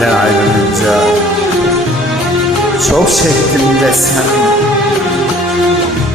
Senden ayrılınca Çok çektim desem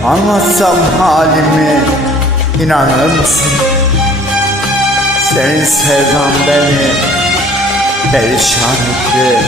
Anlatsam halimi inanır mısın? Senin sevdan beni perişan etti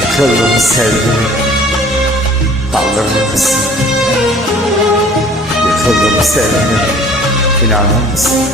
Yıkıldım sevdim Kaldırır mısın? Yıkıldım sevdim İnanır mısın?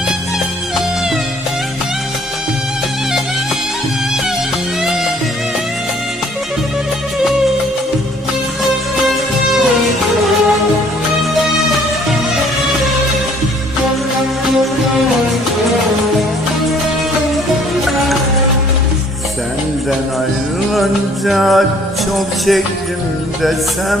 Senden ayrılınca çok çektim desem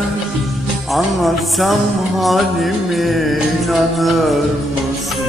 Anlatsam halimi inanır mısın?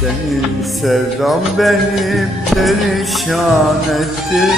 Senin sevdan beni perişan etti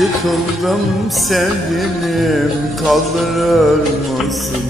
Yıkıldım sevgilim kaldırır mısın?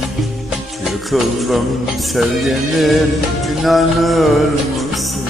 Yıkıldım sevgilim inanır mısın?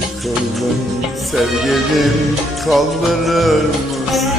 Yıkıldım sevgilim kaldırır mısın?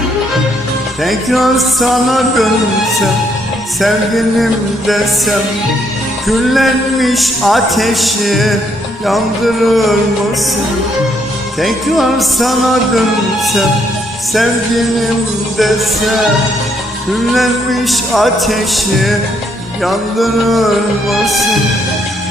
Tekrar sana dönsem sevgilim desem Küllenmiş ateşi yandırır mısın? Tekrar sana dönsem sevgilim desem Küllenmiş ateşi yandırır mısın?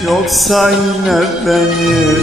Yoksa yine beni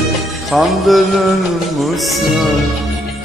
kandırır mısın?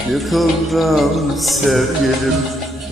Yıkıldım sevgilim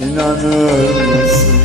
inanır mısın?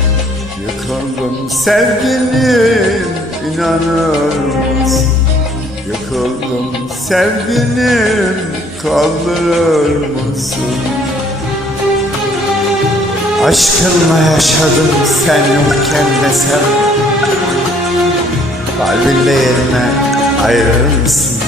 Yıkıldım sevgilim inanır mısın? Yıkıldım sevgilim kaldırır mısın? Aşkınla yaşadım sen yokken desem Kalbinde yerine ayırır mısın?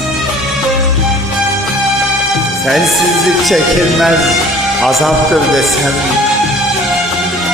Sensizlik çekilmez azaptır desem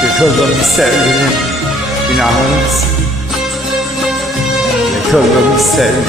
Yıkıldım sevgilim inanır mısın? Yıkıldım sevgilim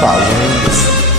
kaldırır mısın?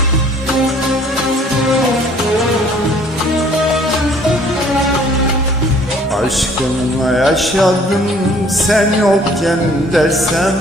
Aşkınla yaşadım sen yokken desem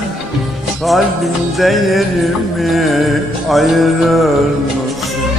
Kalbimde yerimi ayırır mısın?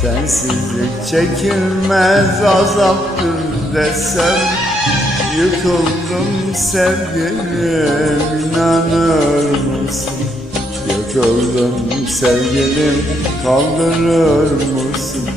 Sensizlik çekilmez azaptır desem Yıkıldım sevgilim inanır mısın? Yıkıldım sevgilim kaldırır mısın?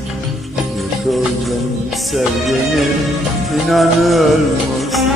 Yıkıldım sevgilim inanır mısın?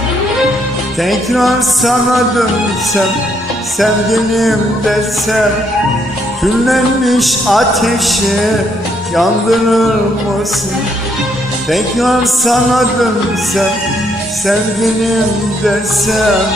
Tekrar sana dönsem sevgilim desem Küllenmiş ateşi yandırır mısın? Tekrar sana dönsem sevgilim desem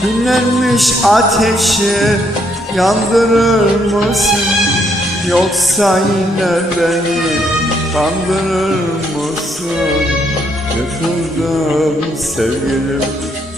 Küllenmiş ateşi yandırır mısın? Yoksa yine beni kandırır mısın? Yıkıldım sevgilim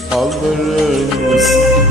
kaldırır mısın?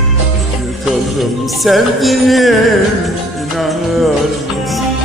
Yıkıldım sevgilim inanır mısın?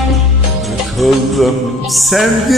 Yıkıldım sevgilim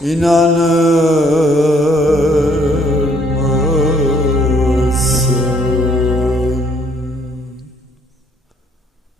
inanır